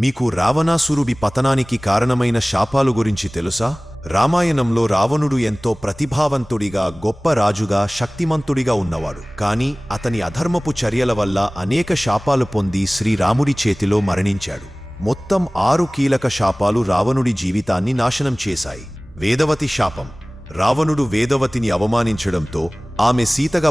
మీకు రావణాసురుడి పతనానికి కారణమైన శాపాలు గురించి తెలుసా? రామాయణంలో రావణుడు ఎంతో ప్రతిభావంతుడిగా గొప్ప రాజుగా శక్తిమంతుడిగా ఉన్నవాడు. కాని అతని అధర్మపు చర్యల వల్ల అనేక శాపాలు పొంది శ్రీరాముడి చేతిలో మరణించాడు. మొత్తం ఆరు కీలక శాపాలు రావణుడి జీవితాన్ని నాశనం చేశాయి. వేదవతి శాపం. రావణుడు వేదవతిని అవమానించడంతో ఆమె సీతగా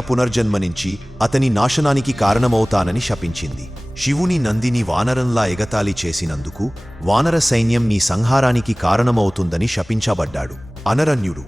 పునర్జన్మనించి అతని నాశనానికి కారణమవుతానని శపించింది. శివుని నందిని వానరంలా ఎగతాళి చేసినందుకు వానర సైన్యం నీ సంహారానికి కారణమవుతుందని శపించబడ్డాడు. అనరణ్యుడు.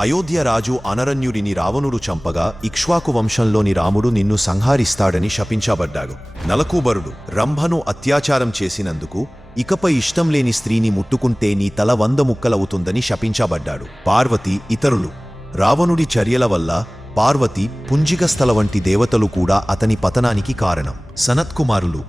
అయోధ్య రాజు అనరణ్యుడిని రావణుడు చంపగా ఇక్ష్వాకు వంశంలోని రాముడు నిన్ను సంహరిస్తాడని శపించబడ్డాడు. నలకూబరుడు. రంభను అత్యాచారం చేసినందుకు ఇకపై ఇష్టం లేని స్త్రీని ముట్టుకుంటే నీ తల వంద ముక్కలవుతుందని శపించబడ్డాడు. పార్వతి ఇతరులు. రావణుడి చర్యల వల్ల పార్వతి పుంజిగస్థల వంటి దేవతలు కూడా అతని పతనానికి కారణం. సనత్కుమారులు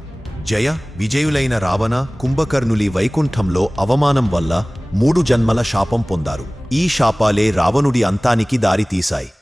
జయ విజయులైన రావణ కుంభకర్ణులి వైకుంఠంలో అవమానం వల్ల మూడు జన్మల శాపం పొందారు. ఈ శాపాలే రావణుడి అంతానికి దారితీశాయి.